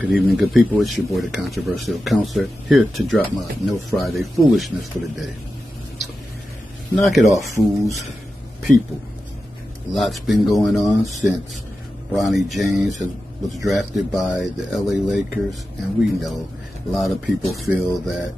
Good evening, good people. It's your boy, the controversial counselor, here to drop my No Friday foolishness for the day. Knock it off, fools. People. Lots been going on since Bronny James has, was drafted by the LA Lakers, and we know a lot of people feel that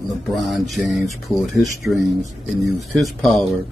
LeBron James pulled his strings and used his power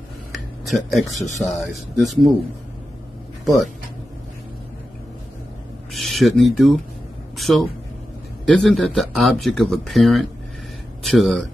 to exercise this move. But shouldn't he do so? Isn't that the object of a parent to,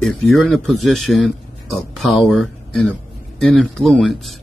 if you're in a position of power and, of, and influence,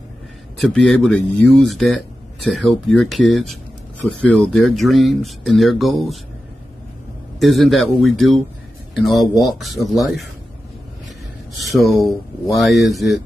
to be able to use that to help your kids fulfill their dreams and their goals? Isn't that what we do in all walks of life? So why is it,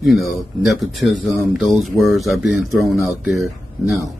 you know, nepotism, those words are being thrown out there now?